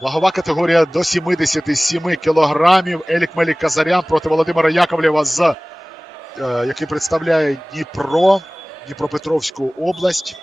Вагова категорія до 77 кілограмів. Елік Мелік Казарян проти Володимира Яковлєва, з, е, який представляє Дніпро, Дніпропетровську область.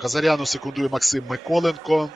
Казаряну секундує Максим Миколенко.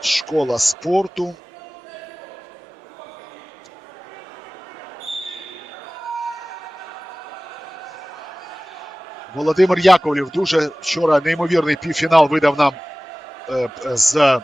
Школа спорту. Володимир Яковлів дуже вчора неймовірний півфінал видав нам е, е, з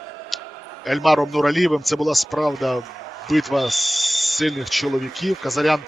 Ельмаром Нуралієвим. Це була справда битва сильних чоловіків. Казарян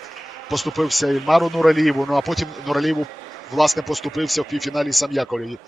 поступився Ельмару Нуралієву, ну а потім Нуралієву власне поступився в півфіналі сам Яковлів.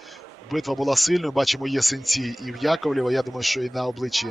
Битва була сильною. Бачимо, є синці і в Яковлєва. Я думаю, що і на обличчі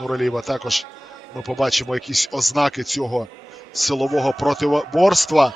Нуралієва також ми побачимо якісь ознаки цього силового протиборства.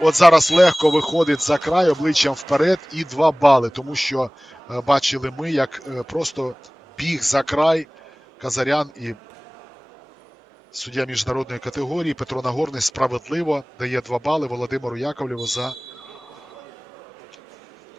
От зараз легко виходить за край обличчям вперед і два бали, тому що е, бачили ми, як е, просто біг за край Казарян і суддя міжнародної категорії Петро Нагорний справедливо дає два бали Володимиру Яковлєву за,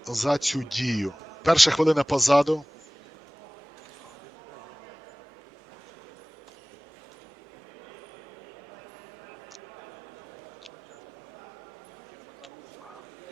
за цю дію. Перша хвилина позаду.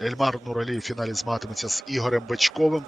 Ельмар Нуралій в фіналі змагатиметься з Ігорем Бичковим.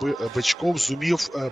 Би- Бичков зумів е,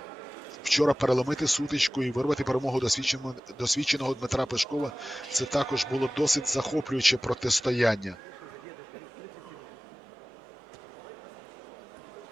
вчора переломити сутичку і вирвати перемогу досвідченого, досвідченого Дмитра Пешкова. Це також було досить захоплююче протистояння.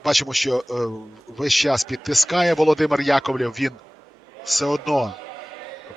Бачимо, що е, весь час підтискає Володимир Яковлєв. Він все одно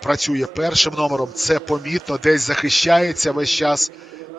працює першим номером. Це помітно, десь захищається весь час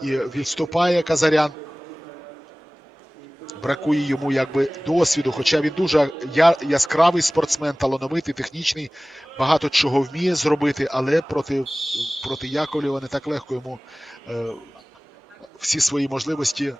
і відступає Казарян. Бракує йому якби досвіду, хоча він дуже яскравий спортсмен, талановитий, технічний, багато чого вміє зробити, але проти, проти Яковлєва не так легко йому е, всі свої можливості е,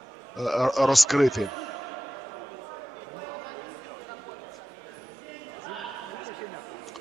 розкрити.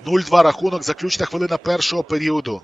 Нуль-два рахунок, заключна хвилина першого періоду.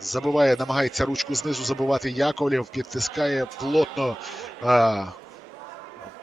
Забиває, намагається ручку знизу забивати Яковлєв, підтискає плотно, а,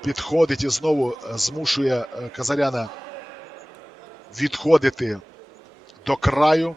підходить і знову е, змушує е, Казаряна відходити до краю.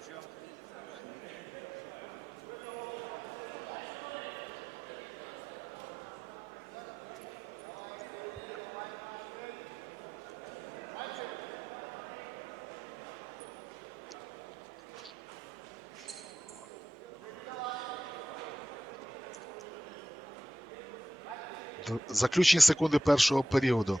Заключні секунди першого періоду.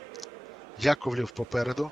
Яковлів попереду.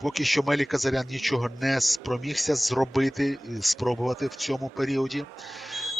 Поки що Мелі Казарян нічого не спромігся зробити і спробувати в цьому періоді.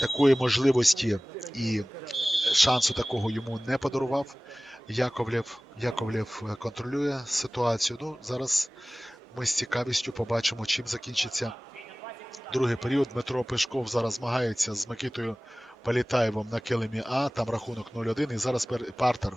Такої можливості і шансу такого йому не подарував. Яковлєв, Яковлєв е, контролює ситуацію. Ну, зараз ми з цікавістю побачимо, чим закінчиться другий період. Дмитро Пешков зараз змагається з Микитою Політаєвим на килимі А. Там рахунок 0-1. І зараз партер,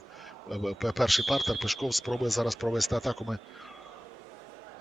е, перший партер Пешков спробує зараз провести атаку. Ми,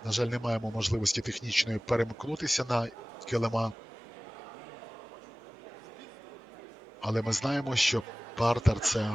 на жаль, не маємо можливості технічної перемкнутися на килима. Але ми знаємо, що партер це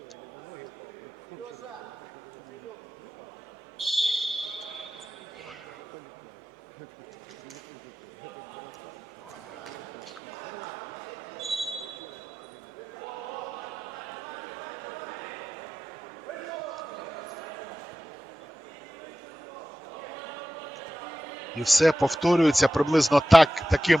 І все повторюється приблизно так, таким,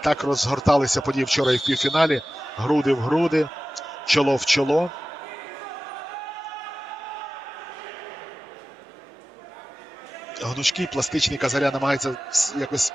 так розгорталися події вчора і в півфіналі. Груди в груди, чоло в чоло. Гнучкий пластичний казаря намагається якось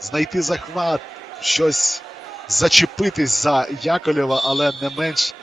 знайти захват, щось зачепитись за Яковлєва, але не менш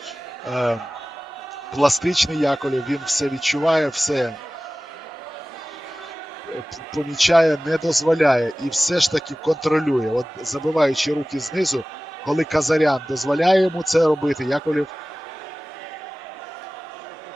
е, пластичний Яковлєв. Він все відчуває, все помічає, не дозволяє і все ж таки контролює. От забиваючи руки знизу, коли Казарян дозволяє йому це робити, Яковлів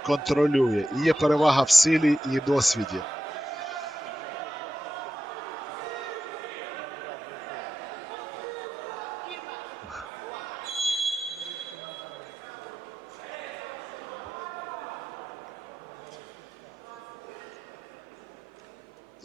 контролює. І є перевага в силі і досвіді.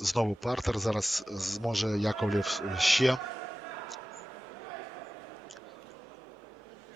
Знову партер. Зараз зможе Яковлів ще.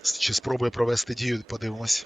Чи спробує провести дію, подивимось.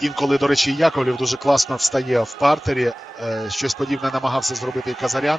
Інколи, до речі, Яковлів дуже класно встає в партері. Е, Щось подібне намагався зробити і Казарян.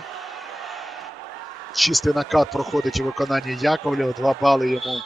Чистий накат проходить у виконанні Яковлєва. Два бали йому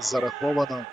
зараховано.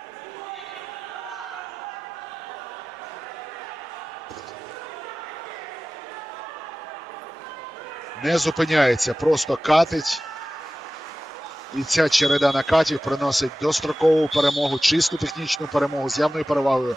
Не зупиняється, просто катить. І ця череда накатів приносить дострокову перемогу, чисту технічну перемогу з явною перевагою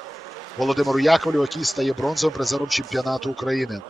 Володимиру Яковлю, який стає бронзовим призером чемпіонату України.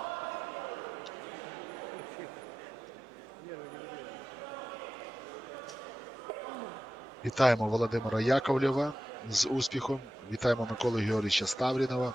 Вітаємо Володимира Яковлєва з успіхом. Вітаємо Миколу Георгійовича Ставрінова.